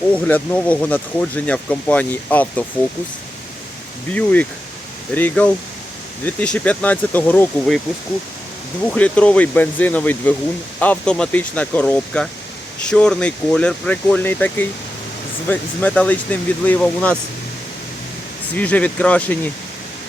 Огляд нового надходження в компанії Автофокус. Buick Regal 2015 року випуску. Двохлітровий бензиновий двигун, автоматична коробка, чорний колір, прикольний такий, з, металичним відливом. У нас свіже відкрашені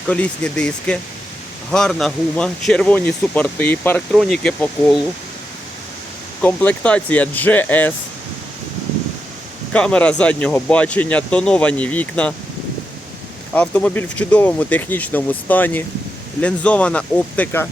колісні диски, гарна гума, червоні супорти, парктроніки по колу, комплектація GS, камера заднього бачення, тоновані вікна. Автомобіль в чудовому технічному стані, лінзована оптика,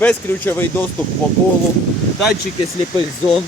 безключовий доступ по колу, датчики сліпих зон.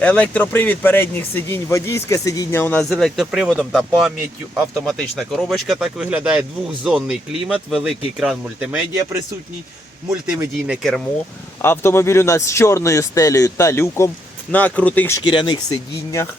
Електропривід передніх сидінь, водійське сидіння у нас з електроприводом та пам'яттю. Автоматична коробочка так виглядає. Двохзонний клімат, великий екран мультимедіа присутній, мультимедійне кермо. Автомобіль у нас з чорною стелею та люком на крутих шкіряних сидіннях.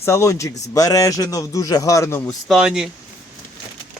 Салончик збережено в дуже гарному стані.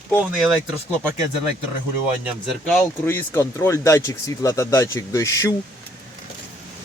Повний електросклопакет з електрорегулюванням дзеркал, круїз-контроль, датчик світла та датчик дощу.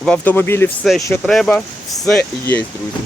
В автомобілі все, що треба, все є, друзі.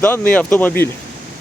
Даний автомобіль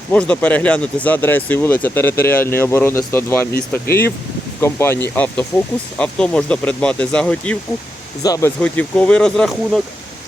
можна переглянути за адресою вулиця Територіальної оборони 102 місто Київ компанії Автофокус. Авто можна придбати за готівку, за безготівковий розрахунок.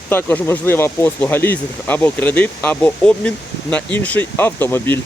Також можлива послуга лізинг або кредит, або обмін на інший автомобіль.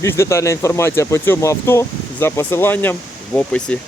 Більш детальна інформація по цьому авто за посиланням в описі.